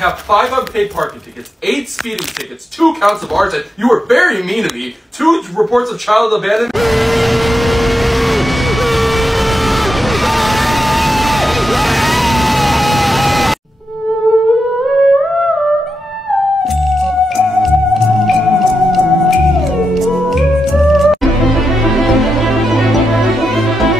have five unpaid parking tickets, eight speeding tickets, two counts of arson. You were very mean to me. Two reports of child abandonment.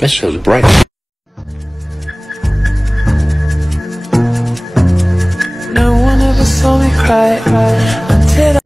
This shows bright. No one ever saw me cry until I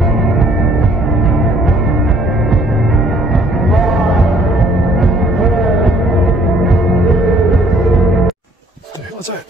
What's that?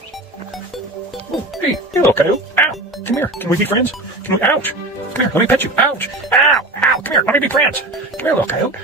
Oh, hey, hey, little coyote. Ow! Come here. Can we be friends? Can we? Ouch! Come here. Let me pet you. Ouch! Ow! Ow! Come here. Let me be friends. Come here, little coyote.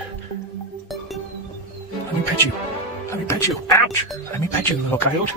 Let me pet you. Let me pet you. Ouch! Let me pet you, little coyote.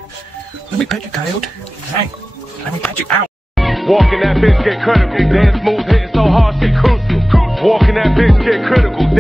Let me pet you, coyote. Hey, let me pet you. Ouch! Walking that bitch get critical. Dance moves hitting so hard shit crucial. Walking that bitch get critical.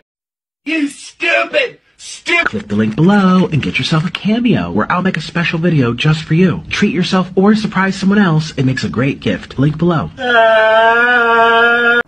You stupid! Stupid! Click the link below and get yourself a cameo where I'll make a special video just for you. Treat yourself or surprise someone else. It makes a great gift. Link below. Uh,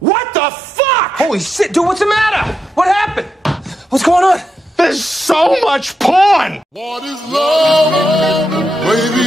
what the fuck? Holy shit, dude, what's the matter? What happened? What's going on? There's so much porn. What is love? Baby,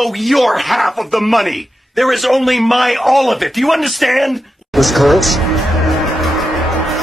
is no your half of the money. There is only my all of it. Do you understand? Wisconsin?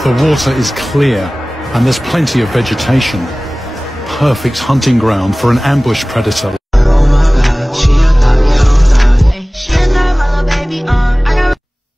The water is clear, and there's plenty of vegetation. Perfect hunting ground for an ambush predator.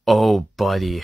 Oh, buddy.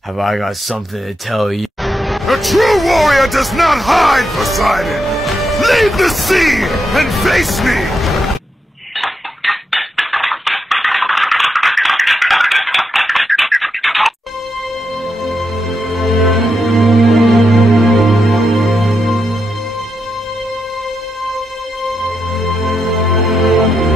Have I got something to tell you? a true warrior does not hide, Poseidon. Leave the sea and face me.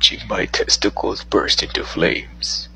Watching my testicles burst into flames.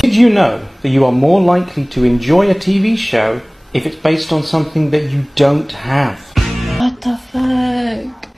Did you know that you are more likely to enjoy a TV show if it's based on something that you don't have? What the fuck?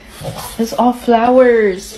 It's all flowers.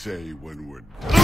Say when we're Charger!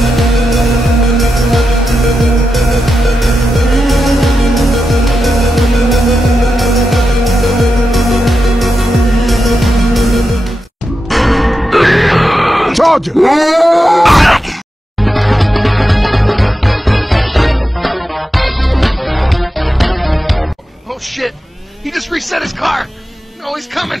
Reset his car. No, he's coming.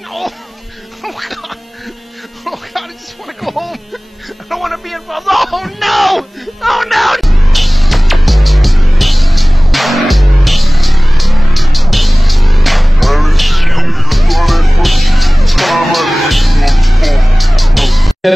No. Oh god. Oh god, I just want to go home. I don't want to be involved. Oh no! Oh no!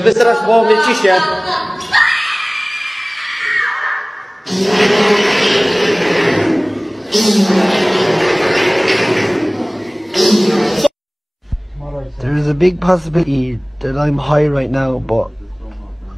Wysrasz głowy ciśnie. There's a big possibility that I'm high right now, but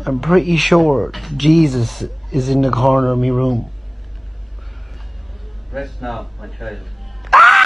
I'm pretty sure Jesus is in the corner of my room. Rest now, my child. Ah!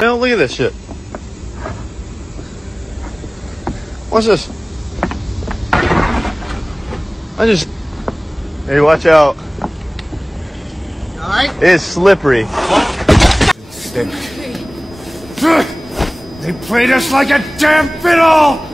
Now look at this shit. What's this? I just. Hey, watch out. Alright? It's slippery. They played us like a damn fiddle!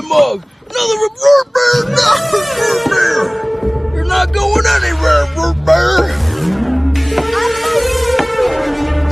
A cowboy mug. Another root beer. Another root beer. You're not going anywhere, root beer.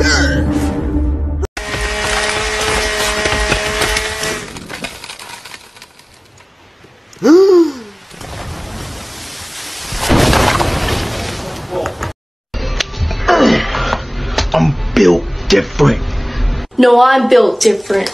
Yeah. I'm built different. No, I'm built different.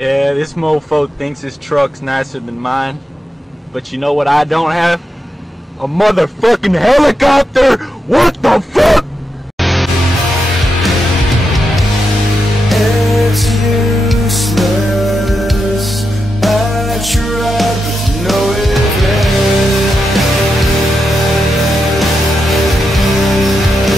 Yeah, this mofo thinks his truck's nicer than mine. But you know what I don't have? A motherfucking helicopter! What the fuck?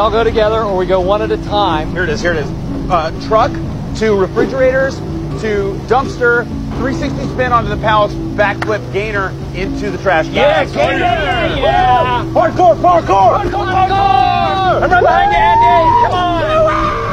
All go together or we go one at a time. Here it is, here it is. Uh, truck to refrigerators to dumpster, 360 spin onto the pallets, backflip gainer into the trash can. Yeah, gainer! Yeah! Hardcore, parkour! Hardcore, parkour! I'm right behind you, Andy! Come on!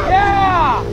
Yeah!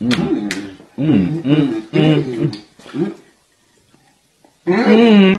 うん。うん。うん。うん。うん。うん。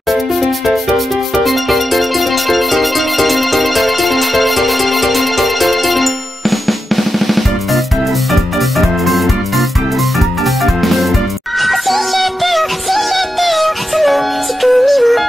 仕組みを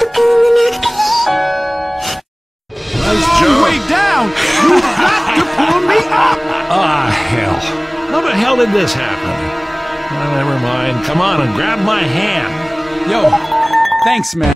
僕の中 hell did this happen? Oh, never mind. Come on and grab my hand. Yo, thanks, man.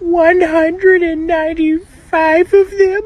195 of them.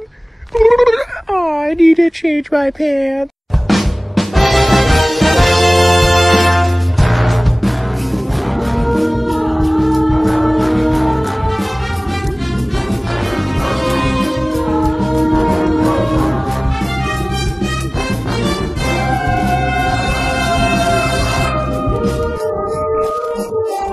Oh, I need to change my pants.